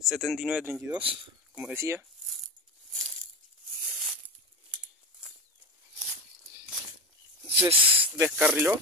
7932, como decía. Entonces descarriló.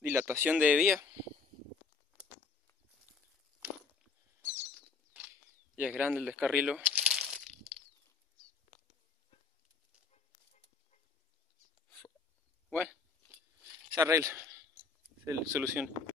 Dilatación de vía. Ya es grande el descarrilo. Bueno, se arregla. Se soluciona.